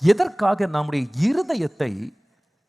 எதற்காக நம்முடைய இருதயத்தை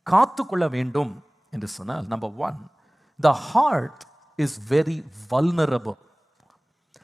காத்துக்கொள்ள வேண்டும் என்று சொன்னால் number one the heart is very vulnerable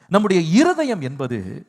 நம்முடைய இருதயம் என்பது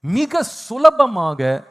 மிக சுலபமாக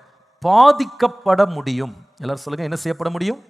பாதிக்கப்பட முடியும். எல்லாரும் சொல்லுங்க என்ன செய்யப்பட முடியும்?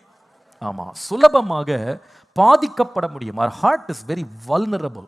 ஆமாம் சுலபமாக பாதிக்கப்பட முடியும். Or heart is very vulnerable.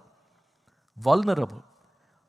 Vulnerable.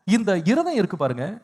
இந்த இருதயம் இருக்கு பாருங்க.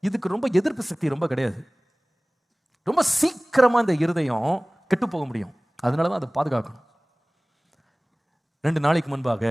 இதுக்கு ரொம்ப எதிர்ப்பு சக்தி ரொம்ப கிடையாது. ரொம்ப சீக்கிரமாக இந்த இருதயம் கெட்டு போக முடியும். அதனால தான் அதை பாதுகாக்கணும். ரெண்டு நாளைக்கு முன்பாக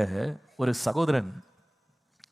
ஒரு சகோதரன்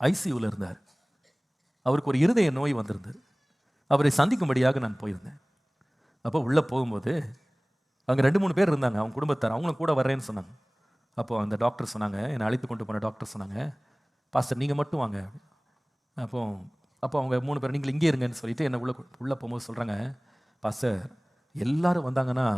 ஐசியூவில் இருந்தார். அவருக்கு ஒரு இருதய நோய் வந்திருந்தது. அவரை சந்திக்கும்படியாக நான் போயிருந்தேன். அப்போ உள்ளே போகும்போது அங்கே ரெண்டு மூணு பேர் இருந்தாங்க. அவங்க குடும்பத்தார். அவங்களும் கூட வர்றேன்னு சொன்னாங்க. அப்போ அந்த டாக்டர் சொன்னாங்க என்னை அழைத்து கொண்டு போன டாக்டர் சொன்னாங்க பாஸ்டர் நீங்கள் மட்டும் வாங்க. அப்போ அப்போ அவங்க மூணு பேர் நீங்கள் இங்கே இருங்கன்னு சொல்லிட்டு என்னை உள்ள உள்ளே போகும்போது சொல்கிறாங்க பாஸ்டர் எல்லாரும் வந்தாங்கன்னா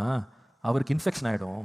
அவருக்கு இன்ஃபெக்ஷன் ஆகிடும்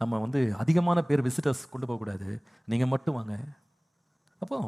நம்ம வந்து அதிகமான பேர் விசிட்டர்ஸ் கொண்டு போகக்கூடாது. நீங்கள் மட்டும் வாங்க. அப்போ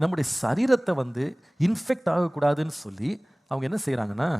நம்முடைய சரீரத்தை வந்து இன்ஃபெக்ட் ஆகக்கூடாதுன்னு சொல்லி அவங்க என்ன செய்கிறாங்கன்னா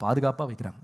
பாதுகாப்பாக வைக்கிறாங்க.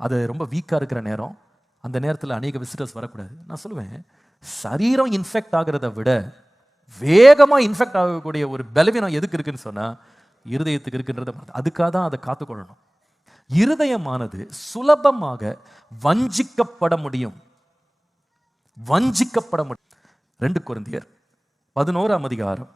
அது ரொம்ப வீக்காக இருக்கிற நேரம் அந்த நேரத்தில் அநேக விசிட்டர்ஸ் வரக்கூடாது. நான் சொல்லுவேன் சரீரம் இன்ஃபெக்ட் ஆகிறத விட வேகமாக இன்ஃபெக்ட் ஆகக்கூடிய ஒரு பலவீனம் எதுக்கு இருக்குன்னு சொன்னால் இருதயத்துக்கு இருக்குன்றத அதுக்காக தான் அதை காத்துக்கொள்ளணும். இருதயமானது சுலபமாக வஞ்சிக்கப்பட முடியும். வஞ்சிக்கப்பட முடியும். ரெண்டு குருந்தியர் பதினோராம் அதிகாரம்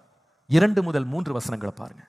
இரண்டு முதல் மூன்று வசனங்களை பாருங்க.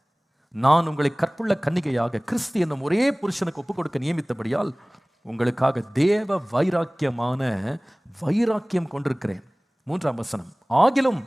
நான் உங்களை கற்புள்ள கன்னிகையாக கிறிஸ்து என்னும் ஒரே புருஷனுக்கு ஒப்புக் கொடுக்க நியமித்தபடியால் உங்களுக்காக தேவ வைராக்கியமான வைராக்கியம் கொண்டிருக்கிறேன். மூன்றாம் வசனம். ஆகிலும்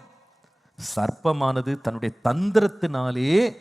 சர்ப்பமானது தன்னுடைய தந்திரத்தினாலே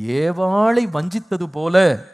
ஏவாளை வஞ்சித்தது போல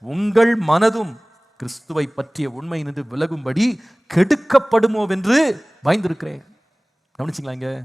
உங்கள் மனதும் கிறிஸ்துவை பற்றிய உண்மை நின்று விலகும்படி கெடுக்கப்படுமோவென்று பயந்திருக்கிறேன். கவனிச்சிங்களா இங்க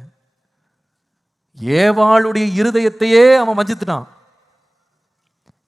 ஏவாளுடைய இருதயத்தையே அவன் வஞ்சித்துட்டான்.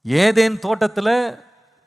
ஏதேன் தோட்டத்துல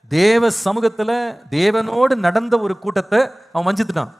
தேவ சமூகத்துல தேவனோடு நடந்த ஒரு கூட்டத்தை அவன் வஞ்சித்துட்டான்.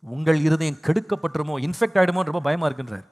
உங்கள் இருதயம் கெடுக்கப்பட்டுருமோ இன்ஃபெக்ட் ஆகிடுமோ ரொம்ப பயமா இருக்குன்றார்.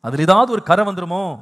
அதுல ஏதாவது ஒரு கரை வந்துருமோ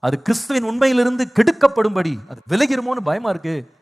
அது கிறிஸ்துவின் உண்மையிலிருந்து கெடுக்கப்படும்படி. அது விலகிருமோன்னு பயமா இருக்கு.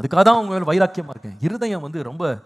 அதுக்காக தான் உங்க வைராக்கியமா இருக்கேன். இருதயம் வந்து ரொம்ப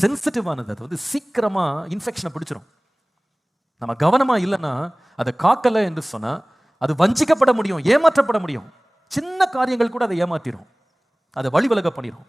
சென்சிட்டிவானது அது வந்து சீக்கிரமா இன்ஃபெக்ஷனை பிடிச்சிரும். நம்ம கவனமா இல்லைன்னா அதை காக்கலை என்று சொன்னா அது வஞ்சிக்கப்பட முடியும் ஏமாற்றப்பட முடியும். சின்ன காரியங்கள் கூட அதை ஏமாத்திரும். அதை வழி விலக பண்ணிடும்